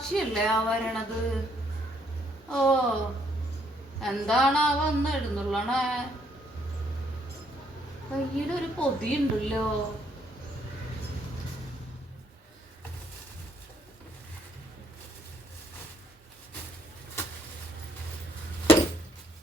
സാക്ഷിയല്ലേ ആ വരണത്? ഓ എന്താണ് ആ വന്ന് എഴുന്നള്ളണേ? കയ്യിലൊരു പൊതിയുണ്ടല്ലോ.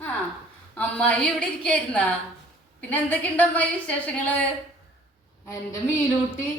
ആ അമ്മായി ഇവിടെ ഇരിക്കായിരുന്ന? പിന്നെ എന്തൊക്കെയുണ്ട് അമ്മായി വിശേഷങ്ങൾ? എന്റെ മീനൂട്ടി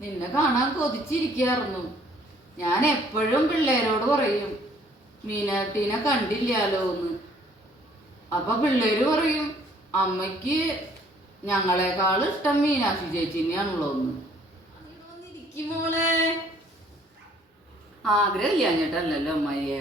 നിന്നെ കാണാൻ കൊതിച്ചിരിക്കായിരുന്നു ഞാൻ എപ്പോഴും പിള്ളേരോട് പറയും മീനാട്ടീനെ കണ്ടില്ലാലോ എന്ന്. അപ്പൊ പിള്ളേര് പറയും അമ്മയ്ക്ക് ഞങ്ങളെക്കാൾ ഇഷ്ടം മീനാക്ഷി ചേച്ചിനെയാണല്ലോ എന്ന്. മോളെ. ആഗ്രഹമില്ലാഞ്ഞിട്ടല്ലല്ലോ അമ്മയെ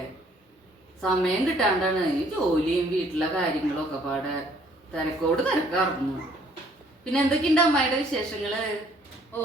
സമയം കിട്ടാണ്ടാണ് ഈ ജോലിയും വീട്ടിലെ കാര്യങ്ങളും ഒക്കെ പാടെ തിരക്കോട് തിരക്കാറുന്നു പിന്നെ എന്തൊക്കെയുണ്ട് അമ്മയുടെ വിശേഷങ്ങൾ? ഓ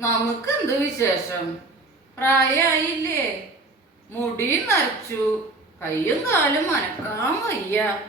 നമുക്ക് എന്ത് വിശേഷം? പ്രായമായില്ലേ മുടിയും നരച്ചു. കയ്യും കാലും അനക്കാൻ വയ്യ.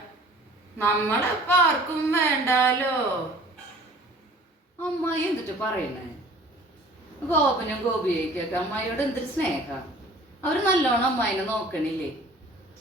നമ്മളെപ്പ ആർക്കും വേണ്ടാലോ? അമ്മായി എന്നിട്ട് പറയണേ ഗോപനും ഗോപിയേക്കൊക്കെ അമ്മായിയോട് എന്തൊരു സ്നേഹ. അവർ നല്ലോണം അമ്മായിനെ നോക്കണില്ലേ?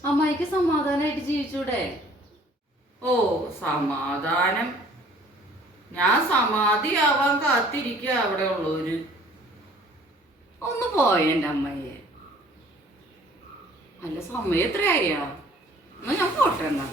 അമ്മായിക്ക് സമാധാനമായിട്ട് ജീവിച്ചൂടെ? ഓ സമാധാനം. ഞാൻ സമാധിയാവാൻ കാത്തിരിക്കുക അവിടെ ഉള്ളവര്. ഒന്ന് പോയേണ്ട അമ്മയെ. അല്ല സമയം എത്രയായാ എന്നാ ഞാൻ പോട്ടെ എന്നാ.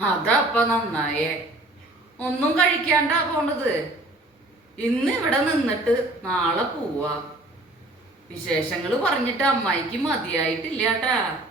അതപ്പ നന്നായേ. ഒന്നും കഴിക്കാണ്ടാ പോണത്. ഇന്ന് ഇവിടെ നിന്നിട്ട് നാളെ പോവാ. വിശേഷങ്ങൾ പറഞ്ഞിട്ട് അമ്മായിക്ക് മതിയായിട്ടില്ല കേട്ടാ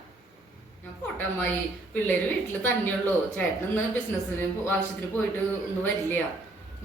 ഞാൻ പോട്ടെ അമ്മായി. പിള്ളേര് വീട്ടിൽ തന്നെയുള്ളൂ. ചേട്ടൻ ഇന്ന് ബിസിനസ്സിന് ആവശ്യത്തിന് പോയിട്ട് ഒന്ന് വരില്ല.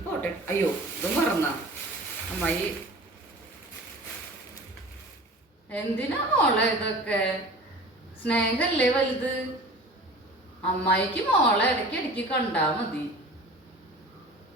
പോട്ടെ. അയ്യോ ഇത് മറന്ന. അമ്മായി. എന്തിനാ മോളെ ഇതൊക്കെ? സ്നേഹല്ലേ വലുത്? അമ്മായിക്ക് മോളെ ഇടയ്ക്ക് ഇടയ്ക്ക് കണ്ടാ മതി.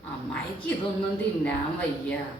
അമ്മായിക്ക് ഇതൊന്നും തിന്നാൻ വയ്യ.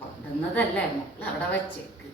കൊണ്ടുവന്നതല്ലേ. മോളെ അവിടെ വച്ചേക്ക്.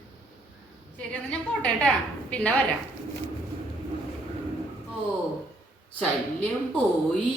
ശരി ഞാൻ പോട്ടെ ട്ടാ. പിന്നെ വരാം. ശല്യം പോയി.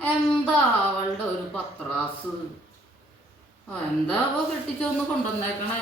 എന്താ അവളുടെ ഒരു പത്രാസ്? എന്താ അവ കെട്ടിച്ചൊന്ന് കൊണ്ടുവന്നേക്കണേ?